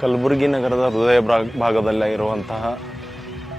ಕಲಬುರಗಿ ನಗರದ ಹೃದಯ ಭಾಗದಲ್ಲಿ ಇರುವಂತಹ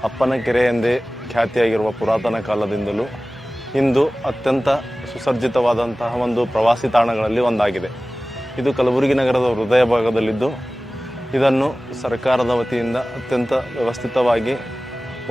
ಅಪ್ಪನ ಕೆರೆ ಎಂದೇ ಖ್ಯಾತಿಯಾಗಿರುವ ಪುರಾತನ ಕಾಲದಿಂದಲೂ ಇಂದು ಅತ್ಯಂತ ಸುಸಜ್ಜಿತವಾದಂತಹ ಒಂದು ಪ್ರವಾಸಿ ತಾಣಗಳಲ್ಲಿ ಒಂದಾಗಿದೆ. ಇದು ಕಲಬುರಗಿ ನಗರದ ಹೃದಯ ಭಾಗದಲ್ಲಿದ್ದು, ಇದನ್ನು ಸರ್ಕಾರದ ವತಿಯಿಂದ ಅತ್ಯಂತ ವ್ಯವಸ್ಥಿತವಾಗಿ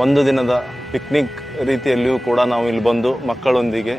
ಒಂದು ದಿನದ ಪಿಕ್ನಿಕ್ ರೀತಿಯಲ್ಲಿಯೂ ಕೂಡ ನಾವು ಇಲ್ಲಿ ಬಂದು ಮಕ್ಕಳೊಂದಿಗೆ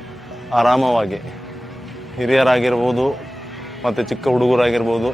ಆರಾಮವಾಗಿ ಹಿರಿಯರಾಗಿರ್ಬೋದು, ಮತ್ತು ಚಿಕ್ಕ ಹುಡುಗರಾಗಿರ್ಬೋದು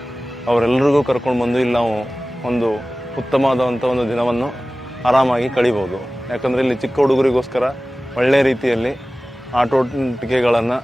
ಅವರೆಲ್ಲರಿಗೂ ಕರ್ಕೊಂಡು ಬಂದು ಇಲ್ಲಿ ನಾವು ಒಂದು ಉತ್ತಮವಾದಂಥ ಒಂದು ದಿನವನ್ನು ಆರಾಮಾಗಿ ಕಳಿಬೋದು. ಯಾಕಂದರೆ ಇಲ್ಲಿ ಚಿಕ್ಕ ಹುಡುಗರಿಗೋಸ್ಕರ ಒಳ್ಳೆಯ ರೀತಿಯಲ್ಲಿ ಆಟೋಟಿಕೆಗಳನ್ನು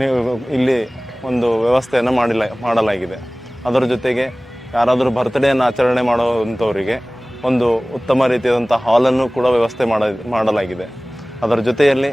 ನೀವು ಇಲ್ಲಿ ಒಂದು ವ್ಯವಸ್ಥೆಯನ್ನು ಮಾಡಿಲ್ಲ, ಮಾಡಲಾಗಿದೆ. ಅದರ ಜೊತೆಗೆ ಯಾರಾದರೂ ಬರ್ತ್ಡೇಯನ್ನು ಆಚರಣೆ ಮಾಡುವಂಥವರಿಗೆ ಒಂದು ಉತ್ತಮ ರೀತಿಯಾದಂಥ ಹಾಲನ್ನು ಕೂಡ ವ್ಯವಸ್ಥೆ ಮಾಡ, ಮಾಡಲಾಗಿದೆ. ಅದರ ಜೊತೆಯಲ್ಲಿ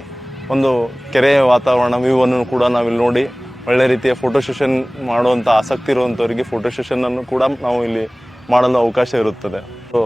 ಒಂದು ಕೆರೆಯ ವಾತಾವರಣ, ವ್ಯೂವನ್ನು ಕೂಡ ನಾವಿಲ್ಲಿ ನೋಡಿ ಒಳ್ಳೆ ರೀತಿಯ ಫೋಟೋ ಸೆಷನ್ ಮಾಡುವಂಥ ಆಸಕ್ತಿ ಇರುವಂಥವರಿಗೆ ಫೋಟೋ ಸೆಷನನ್ನು ಕೂಡ ನಾವು ಇಲ್ಲಿ ಮಾಡಲು ಅವಕಾಶ ಇರುತ್ತದೆ. ಸೊ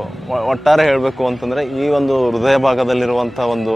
ಒಟ್ಟಾರೆ ಹೇಳಬೇಕು ಅಂತಂದರೆ ಈ ಒಂದು ಹೃದಯ ಭಾಗದಲ್ಲಿರುವಂಥ ಒಂದು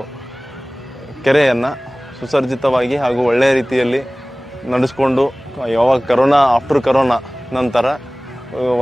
ಕೆರೆಯನ್ನು ಸುಸರ್ಜಿತವಾಗಿ ಹಾಗೂ ಒಳ್ಳೆಯ ರೀತಿಯಲ್ಲಿ ನಡೆಸ್ಕೊಂಡು, ಯಾವಾಗ ಕರೋನಾ ಆಫ್ಟರ್ ಕರೋನಾ ನಂತರ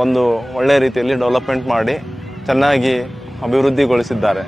ಒಂದು ಒಳ್ಳೆಯ ರೀತಿಯಲ್ಲಿ ಡೆವಲಪ್ಮೆಂಟ್ ಮಾಡಿ ಚೆನ್ನಾಗಿ ಅಭಿವೃದ್ಧಿಗೊಳಿಸಿದ್ದಾರೆ.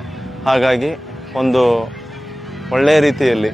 ಹಾಗಾಗಿ ಒಂದು ಒಳ್ಳೆಯ ರೀತಿಯಲ್ಲಿ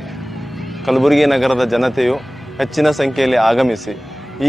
ಕಲಬುರಗಿ ನಗರದ ಜನತೆಯು ಹೆಚ್ಚಿನ ಸಂಖ್ಯೆಯಲ್ಲಿ ಆಗಮಿಸಿ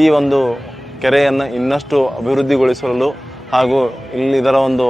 ಈ ಒಂದು ಕೆರೆಯನ್ನು ಇನ್ನಷ್ಟು ಅಭಿವೃದ್ಧಿಗೊಳಿಸಲು ಹಾಗೂ ಇಲ್ಲಿ ಇದರ ಒಂದು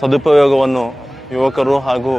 ಸದುಪಯೋಗವನ್ನು ಯುವಕರು ಹಾಗೂ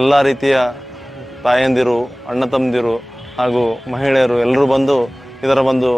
ಎಲ್ಲ ರೀತಿಯ ತಾಯಂದಿರು, ಅಣ್ಣ ತಮ್ಮಂದಿರು ಹಾಗೂ ಮಹಿಳೆಯರು ಎಲ್ಲರೂ ಬಂದು ಇದರ ಒಂದು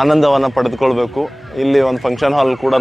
ಆನಂದವನ್ನು ಪಡೆದುಕೊಳ್ಬೇಕು. ಇಲ್ಲಿ ಒಂದು ಫಂಕ್ಷನ್ ಹಾಲ್ ಕೂಡ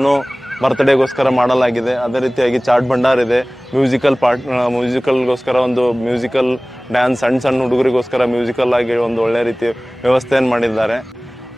ಬರ್ತ್ಡೇಗೋಸ್ಕರ ಮಾಡಲಾಗಿದೆ. ಅದೇ ರೀತಿಯಾಗಿ ಚಾಟ್ ಭಂಡಾರ್ ಇದೆ. ಮ್ಯೂಸಿಕಲ್ ಪಾರ್ಟ್ ಮ್ಯೂಸಿಕಲ್ಗೋಸ್ಕರ ಒಂದು ಮ್ಯೂಸಿಕಲ್ ಡ್ಯಾನ್ಸ್ ಸಣ್ಣ ಸಣ್ಣ ಹುಡುಗರಿಗೋಸ್ಕರ ಮ್ಯೂಸಿಕಲ್ ಆಗಿ ಒಂದು ಒಳ್ಳೆ ರೀತಿಯ ವ್ಯವಸ್ಥೆಯನ್ನು ಮಾಡಿದ್ದಾರೆ.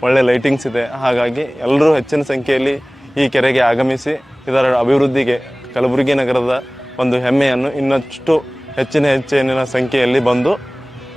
ಒಳ್ಳೆ ಲೈಟಿಂಗ್ಸ್ ಇದೆ. ಹಾಗಾಗಿ ಎಲ್ಲರೂ ಹೆಚ್ಚಿನ ಸಂಖ್ಯೆಯಲ್ಲಿ ಈ ಕೆರೆಗೆ ಆಗಮಿಸಿ ಇದರ ಅಭಿವೃದ್ಧಿಗೆ ಕಲಬುರಗಿ ನಗರದ ಒಂದು ಹೆಮ್ಮೆಯನ್ನು ಇನ್ನಷ್ಟು ಹೆಚ್ಚಿನ ಹೆಚ್ಚಿನ ಸಂಖ್ಯೆಯಲ್ಲಿ ಬಂದು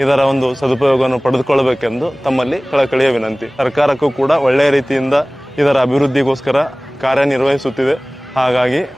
ಇದರ ಒಂದು ಸದುಪಯೋಗವನ್ನು ಪಡೆದುಕೊಳ್ಳಬೇಕೆಂದು ತಮ್ಮಲ್ಲಿ ಕಳಕಳಿಯ ವಿನಂತಿ. ಸರ್ಕಾರಕ್ಕೂ ಕೂಡ ಒಳ್ಳೆಯ ರೀತಿಯಿಂದ ಇದರ ಅಭಿವೃದ್ಧಿಗೋಸ್ಕರ ಕಾರ್ಯನಿರ್ವಹಿಸುತ್ತಿದೆ. ಹಾಗಾಗಿ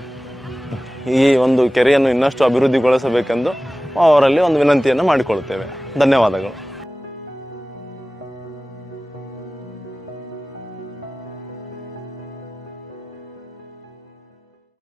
ಈ ಒಂದು ಕೆರೆಯನ್ನು ಇನ್ನಷ್ಟು ಅಭಿವೃದ್ಧಿಗೊಳಿಸಬೇಕೆಂದು ಅವರಲ್ಲಿ ಒಂದು ವಿನಂತಿಯನ್ನು ಮಾಡಿಕೊಳ್ಳುತ್ತೇವೆ. ಧನ್ಯವಾದಗಳು.